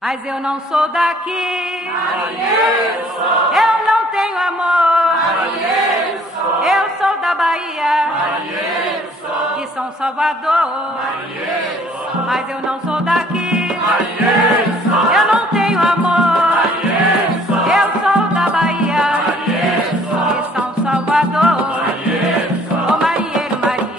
Mas eu não sou daqui. Marinheiro sou. Eu não tenho amor. Marinheiro sou. Eu sou da Bahia. Marinheiro sou. De São Salvador. Marinheiro sou. Mas eu não sou daqui.